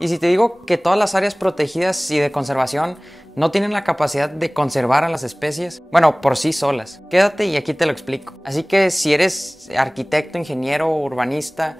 Y si te digo que todas las áreas protegidas y de conservación no tienen la capacidad de conservar a las especies, bueno, por sí solas. Quédate y aquí te lo explico. Así que si eres arquitecto, ingeniero, urbanista,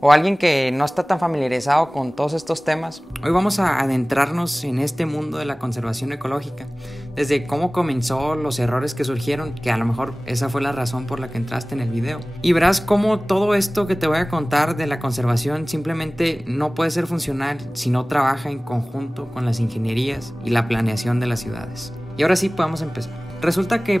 o alguien que no está tan familiarizado con todos estos temas, hoy vamos a adentrarnos en este mundo de la conservación ecológica, desde cómo comenzó, los errores que surgieron, que a lo mejor esa fue la razón por la que entraste en el video. Y verás cómo todo esto que te voy a contar de la conservación simplemente no puede ser funcional si no trabaja en conjunto con las ingenierías y la planeación de las ciudades. Y ahora sí podemos empezar. Resulta que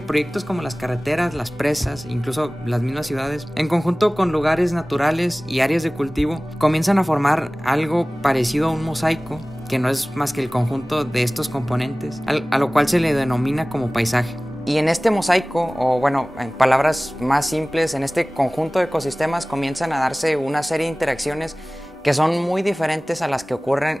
proyectos como las carreteras, las presas, incluso las mismas ciudades, en conjunto con lugares naturales y áreas de cultivo, comienzan a formar algo parecido a un mosaico que no es más que el conjunto de estos componentes, a lo cual se le denomina como paisaje. Y en este mosaico, o bueno, en palabras más simples, en este conjunto de ecosistemas comienzan a darse una serie de interacciones que son muy diferentes a las que ocurren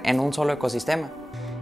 en un solo ecosistema.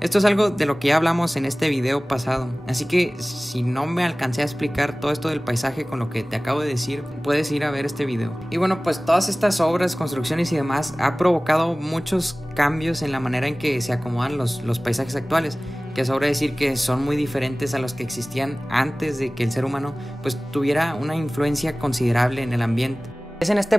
Esto es algo de lo que ya hablamos en este video pasado, así que si no me alcancé a explicar todo esto del paisaje con lo que te acabo de decir, puedes ir a ver este video. Y bueno, pues todas estas obras, construcciones y demás ha provocado muchos cambios en la manera en que se acomodan los, los paisajes actuales que sobra decir que son muy diferentes a los que existían antes de que el ser humano pues tuviera una influencia considerable en el ambiente. Es en este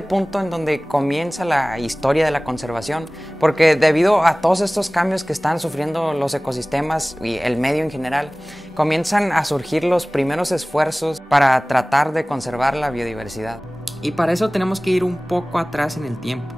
punto en donde comienza la historia de la conservación, porque debido a todos estos cambios que están sufriendo los ecosistemas y el medio en general, comienzan a surgir los primeros esfuerzos para tratar de conservar la biodiversidad. Y para eso tenemos que ir un poco atrás en el tiempo.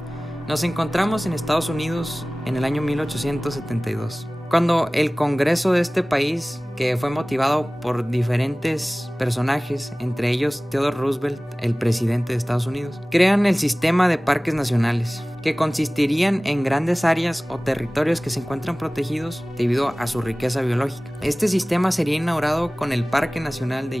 Nos encontramos en Estados Unidos en el año 1872 cuando el Congreso de este país, que fue motivado por diferentes personajes, entre ellos Theodore Roosevelt, el presidente de Estados Unidos, crean el sistema de parques nacionales, que consistirían en grandes áreas o territorios que se encuentran protegidos debido a su riqueza biológica. Este sistema sería inaugurado con el Parque Nacional de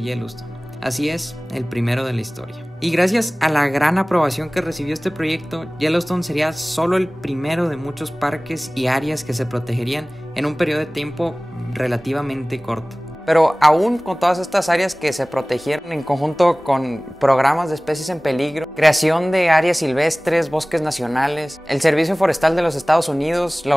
Yellowstone. Así es, el primero de la historia. Y gracias a la gran aprobación que recibió este proyecto, Yellowstone sería solo el primero de muchos parques y áreas que se protegerían en un periodo de tiempo relativamente corto. Pero aún con todas estas áreas que se protegieron en conjunto con programas de especies en peligro, creación de áreas silvestres, bosques nacionales, el Servicio Forestal de los Estados Unidos, la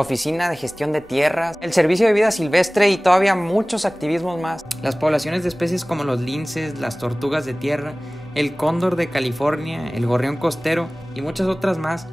Oficina de Gestión de Tierras, el Servicio de Vida Silvestre y todavía muchos activismos más. Las poblaciones de especies como los linces, las tortugas de tierra, el cóndor de California, el gorrión costero y muchas otras más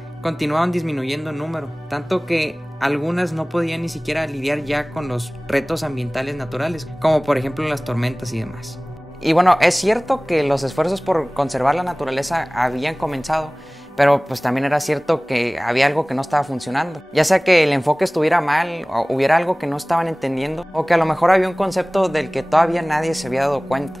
continuaban disminuyendo en número, tanto que algunas no podían ni siquiera lidiar ya con los retos ambientales naturales, como por ejemplo las tormentas y demás. Y bueno, es cierto que los esfuerzos por conservar la naturaleza habían comenzado, pero pues también era cierto que había algo que no estaba funcionando. Ya sea que el enfoque estuviera mal, o hubiera algo que no estaban entendiendo, o que a lo mejor había un concepto del que todavía nadie se había dado cuenta.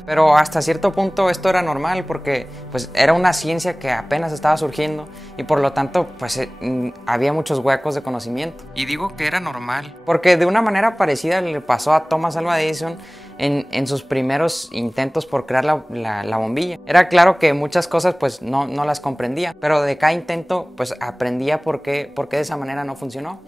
Pero hasta cierto punto esto era normal porque pues era una ciencia que apenas estaba surgiendo y por lo tanto pues eh, mm, había muchos huecos de conocimiento. Y digo que era normal, porque de una manera parecida le pasó a Thomas Alva Edison en, sus primeros intentos por crear la, bombilla. Era claro que muchas cosas pues no, no, las comprendía, pero de cada intento pues aprendía por qué, por qué de esa manera no funcionó.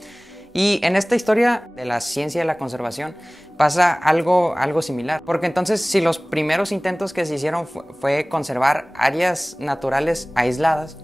Y en esta historia de la ciencia de la conservación pasa algo, algo similar, porque entonces si los primeros intentos que se hicieron fue conservar áreas naturales aisladas,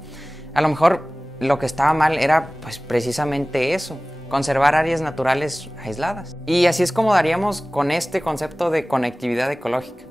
a lo mejor lo que estaba mal era pues precisamente eso, conservar áreas naturales aisladas. Y así es como daríamos con este concepto de conectividad ecológica.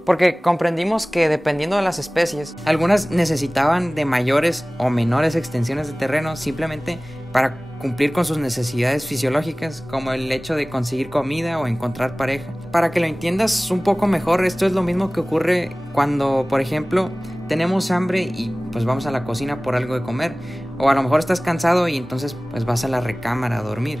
Porque comprendimos que dependiendo de las especies, algunas necesitaban de mayores o menores extensiones de terreno simplemente para cumplir con sus necesidades fisiológicas, como el hecho de conseguir comida o encontrar pareja. Para que lo entiendas un poco mejor, esto es lo mismo que ocurre cuando, por ejemplo, tenemos hambre y pues vamos a la cocina por algo de comer. O a lo mejor estás cansado y entonces pues vas a la recámara a dormir.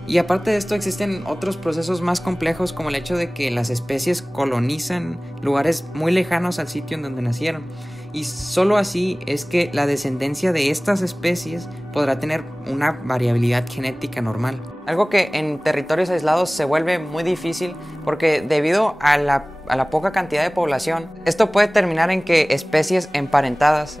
Y aparte de esto existen otros procesos más complejos como el hecho de que las especies colonizan lugares muy lejanos al sitio en donde nacieron. Y solo así es que la descendencia de estas especies podrá tener una variabilidad genética normal. Algo que en territorios aislados se vuelve muy difícil porque debido a la, poca cantidad de población, esto puede terminar en que especies emparentadas,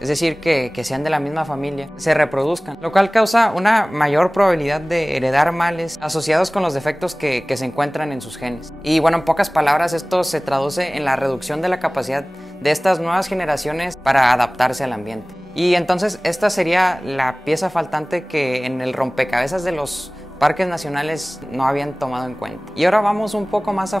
es decir, que, sean de la misma familia, se reproduzcan, lo cual causa una mayor probabilidad de heredar males asociados con los defectos que, que se encuentran en sus genes. Y bueno, en pocas palabras, esto se traduce en la reducción de la capacidad de estas nuevas generaciones para adaptarse al ambiente. Y entonces esta sería la pieza faltante que en el rompecabezas de los parques nacionales no habían tomado en cuenta. Y ahora vamos un poco más a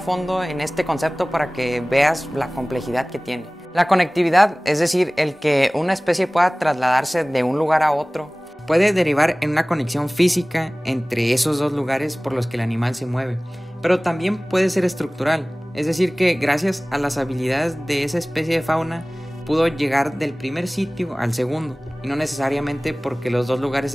fondo en este concepto para que veas la complejidad que tiene. La conectividad, es decir, el que una especie pueda trasladarse de un lugar a otro, puede derivar en una conexión física entre esos dos lugares por los que el animal se mueve, pero también puede ser estructural, es decir, que gracias a las habilidades de esa especie de fauna pudo llegar del primer sitio al segundo, y no necesariamente porque los dos lugares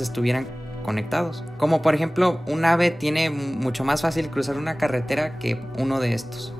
estuvieran conectados. Como por ejemplo, un ave tiene mucho más fácil cruzar una carretera que uno de estos.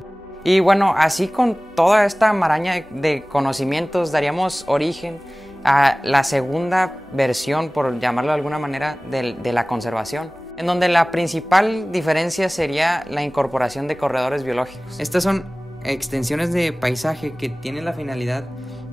Y bueno, así con toda esta maraña de conocimientos daríamos origen a la segunda versión, por llamarlo de alguna manera, de, la conservación, en donde la principal diferencia sería la incorporación de corredores biológicos. Estas son extensiones de paisaje que tienen la finalidad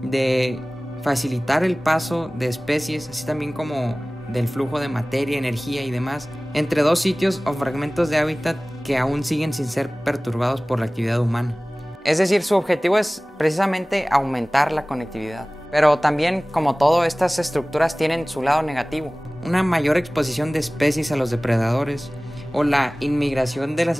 de facilitar el paso de especies, así también como del flujo de materia, energía y demás entre dos sitios o fragmentos de hábitat que aún siguen sin ser perturbados por la actividad humana. Es decir, su objetivo es precisamente aumentar la conectividad. Pero también, como todo, estas estructuras tienen su lado negativo. Una mayor exposición de especies a los depredadores o la inmigración de las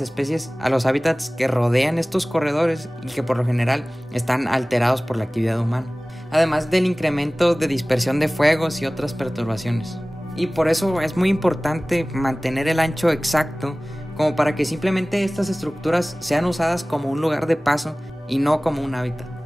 especies a los hábitats que rodean estos corredores y que por lo general están alterados por la actividad humana. Además del incremento de dispersión de fuegos y otras perturbaciones y por eso es muy importante mantener el ancho exacto como para que simplemente estas estructuras sean usadas como un lugar de paso y no como un hábitat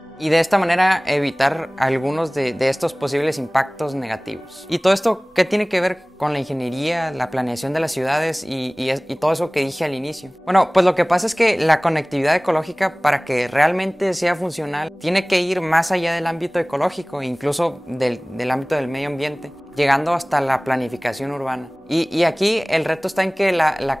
y de esta manera evitar algunos de, estos posibles impactos negativos. ¿Y todo esto qué tiene que ver con la ingeniería, la planeación de las ciudades y, todo eso que dije al inicio? Bueno, pues lo que pasa es que la conectividad ecológica para que realmente sea funcional tiene que ir más allá del ámbito ecológico, incluso del ámbito del medio ambiente llegando hasta la planificación urbana. Y, aquí el reto está en que la,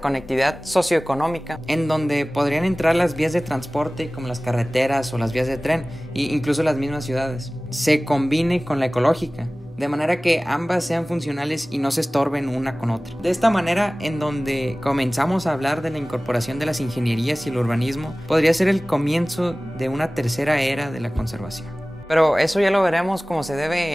conectividad socioeconómica, en donde podrían entrar las vías de transporte como las carreteras o las vías de tren, e incluso las mismas ciudades, se combine con la ecológica, de manera que ambas sean funcionales y no se estorben una con otra. De esta manera, en donde comenzamos a hablar de la incorporación de las ingenierías y el urbanismo, podría ser el comienzo de una tercera era de la conservación. Pero eso ya lo veremos como se debe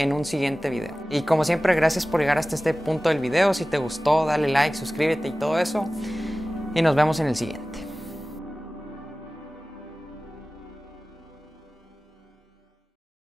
en un siguiente video. Y como siempre, gracias por llegar hasta este punto del video. Si te gustó, dale like, suscríbete y todo eso. Y nos vemos en el siguiente.